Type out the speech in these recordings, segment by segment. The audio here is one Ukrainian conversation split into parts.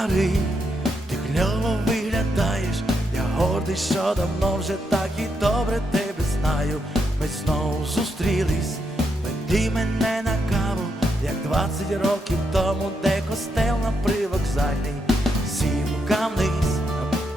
старий, ти кльово виглядаєш, я гордий, що давно вже так і добре тебе знаю. Ми знову зустрілись, веди мене на каву, як 20 років тому, де костел на привокзальній. Сімка вниз,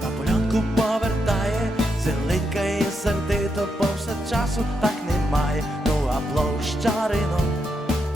на полянку повертає, зеленька і сердито, бо все часу так немає. Ну а площа ринок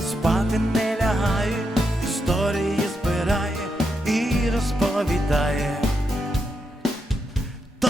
спати не лягає,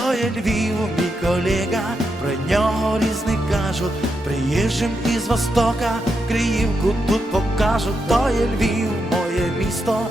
То є Львів, мій колега, про нього різні кажуть, приїжджим із Востока, Криївку тут покажуть, то є Львів, моє місто,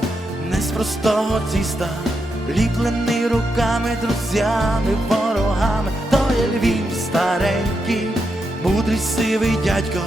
не з простого тіста, ліплений руками, друзями, ворогами, то є Львів старенький, мудрий сивий дядько,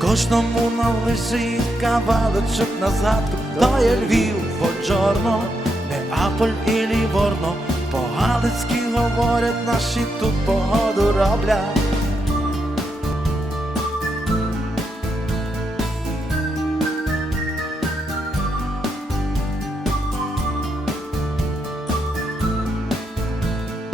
кожному належить кавалочок на згадку, то є Львів, Боджорно, Неаполь і Ліворно, по-галицьки говорять, наші тут погоду роблять.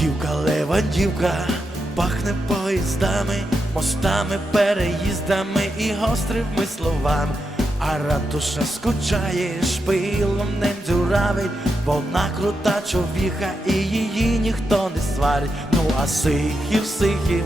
Дівка лева дівка, пахне поїздами, мостами, переїздами і гострими словами. А ратуша скучає, шпилом не дзюравить, вона крута човіха, і її ніхто не сварить. Ну а сихів, сихів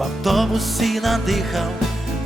в автобусі надихав,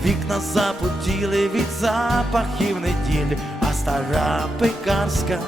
вікна запотіли від запахів неділі, а стара пекарська,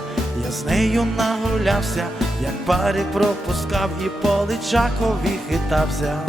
я з нею нагулявся, як пари пропускав і по личакові хитався.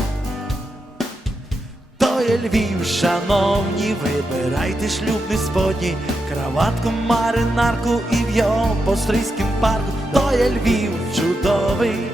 Львів, шановні, вибирайте шлюбні сподні, краватку, маринарку і в його пострийським парку. То є Львів чудовий,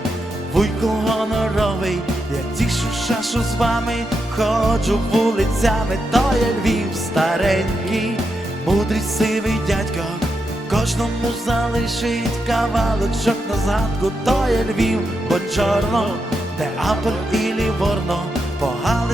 вуйку гоноровий, я тішу шашу з вами, ходжу вулицями, то є Львів старенький, мудрий сивий дядько, кожному залишить кавалочок на згадку, то є Львів, бонджорно, Неаполь і Ліворно,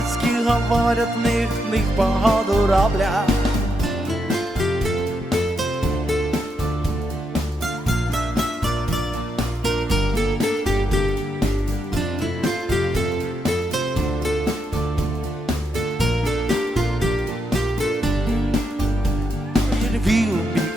по-галицьки говорять, них, них погоду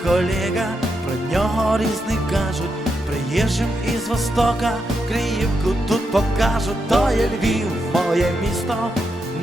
колега, про нього різні кажуть, приїжджим із Востока, Криївку тут покажуть, то є Львів, моє місто,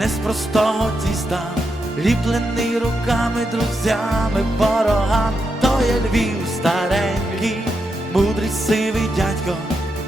не з простого тіста, ліплений руками, друзями, ворогами, то є Львів старенький, мудрий сивий дядько,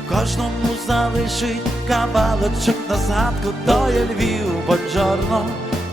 кожному залишить кавалочок на згадку, то є Львів, бонджорно,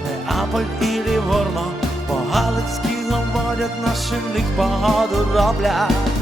Неаполь і Ліворно, по-галицьки говорять, нашим них погоду роблять.